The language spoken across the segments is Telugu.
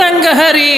రంగహరి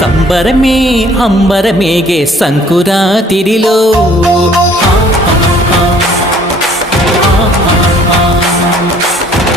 సంబరమే అంబరమే అంబరమేగే సంకురాతిరిలో.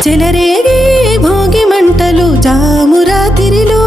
చెలరేగే భోగి మంటలు జాము రాత్రిలో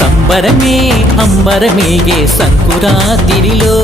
సంబరమే అంబరమేగే సంకురాతిరిలో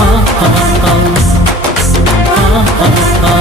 ఆ ఆ ఆ ఆ ఆ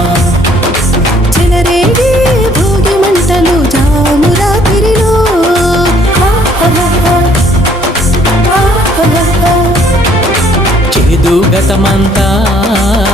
ఎదుగటమంతా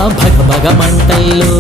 భగభగమంటల్లో.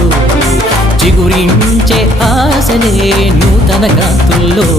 చిగురించే ఆశలే నూతన క్రాంతుల్లో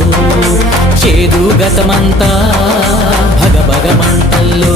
చేదుగతమంతా భగభగమంటల్లో.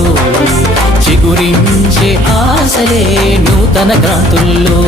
చిగురించే ఆశలే నూతన కాంతుల్లో.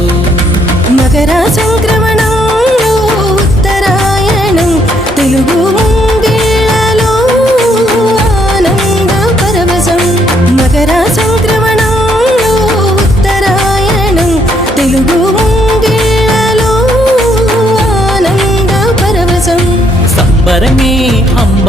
మకర సంక్రమణ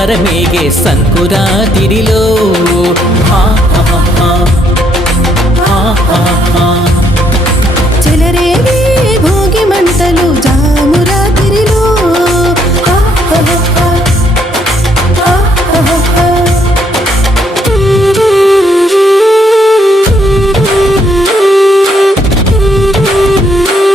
మరమేగే సంకురాతిరిలో. ఆ ఆ ఆ ఆ ఆ ఆ.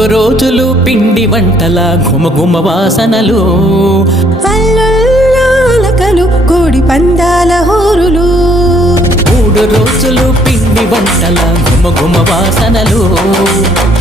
మూడు రోజులు పిండి వంటల ఘుమఘుమ వాసనలు. అల్లల్లాలకలు కోడి పందాల హోరులు. మూడు రోజులు పిండి వంటల ఘుమఘుమ వాసనలు.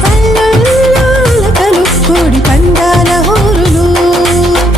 అల్లల్లాలకలు కోడి పందాల హోరులు.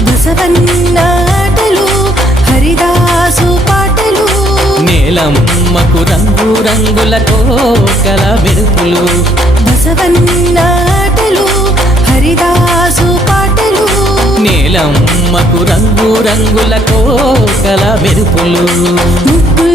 బసవన్నాటలు హరిదాసు పాటలు. నేలమ్మకు రంగు రంగుల కోకల మెరుపులు. బసవన్నాటలు హరిదాసు పాటలు. నేలమ్మకు రంగు రంగుల కోకల మెరుపులు. ముక్కుల్లో